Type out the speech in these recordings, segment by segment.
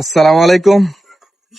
আসসালামু আলাইকুম।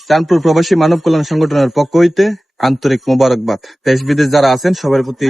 চাঁদপুর প্রবাসী মানব কল্যাণ সংগঠনের পক্ষ হইতে আন্তরিক মোবারকবাদ। দেশ বিদেশ যারা আছেন, সবার প্রতি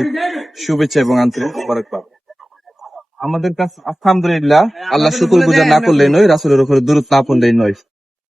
শুভেচ্ছা এবং আন্তরিক মোবারকবাদ। আমাদের কাছে আলহামদুলিল্লাহ, আল্লাহ শুকুর গুজার না করলেই নয়, রাসুলের উপরে দূরত না পড়লেই নয়।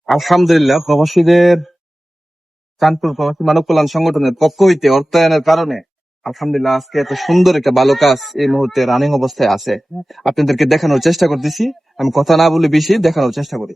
আলহামদুলিল্লাহ, প্রবাসীদের, চাঁদপুর প্রবাসী মানব কল্যাণ সংগঠনের পক্ষ হইতে অর্থায়নের কারণে, আলহামদুলিল্লাহ, আজকে এত সুন্দর একটা ভালো কাজ এই মুহূর্তে রানিং অবস্থায় আছে। আপনাদেরকে দেখানোর চেষ্টা করতেছি। আমি কথা না বলে বেশি, দেখানোর চেষ্টা করি।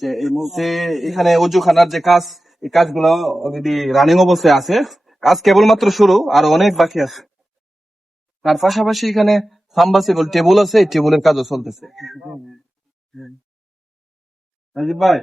যে এই মুহূর্তে এখানে অজুখানার যে কাজ এই কাজগুলো অলরেডি রানিং অবস্থায় আছে। কাজ কেবলমাত্র শুরু আর অনেক বাকি আছে। তার পাশাপাশি এখানে সাম্বাসিবল টেবুল আছে এই টেবুলের কাজও চলতেছে। রাজীব ভাই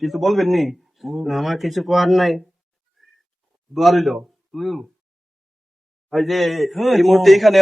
কিছু বলবেন নি? আমার কিছু করার নাই। দোয়া রইল। এই যে এই মুহূর্তে এখানে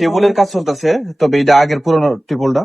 টেবুলের কাজ চলতেছে তবে এটা আগের পুরোনো টেবুলটা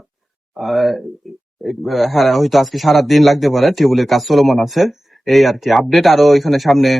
হ্যাঁ হয়তো আজকে সারা দিন লাগতে পারে টেবুলের কাজ চলমান আছে। এই আর কি আপডেট আরও এখানে সামনে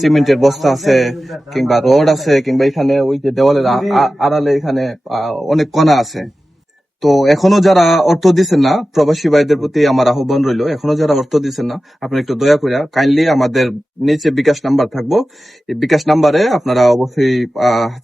সিমেন্টের বস্তা আছে, কিংবা রড আছে, কিংবা এখানে ওই যে দেওয়ালের আড়ালে এখানে অনেক কণা আছে। তো এখনও যারা অর্থ দিচ্ছেন না, প্রবাসী ভাইদের প্রতি আমার আহ্বান রইল, এখনও যারা অর্থ দিচ্ছেন না, আপনারা একটু দয়া করে কাইন্ডলি আমাদের নিচে বিকাশ নাম্বার থাকব। এই বিকাশ নাম্বারে আপনারা অবশ্যই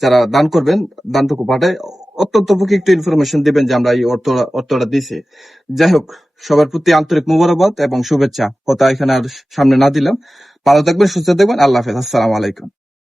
যারা দান করবেন, দানটুকু পাঠায় অত্যন্ত একটু ইনফরমেশন দিবেন যে আমরা এই অর্থ, অর্থটা দিছি। যাই হোক, সবার প্রতি আন্তরিক মুবারকবাদ এবং শুভেচ্ছা। কথা এখানে আর সামনে না দিলাম। ভালো থাকবেন, সুস্থ থাকবেন। আল্লাহ হাফেজ। আসসালামু আলাইকুম।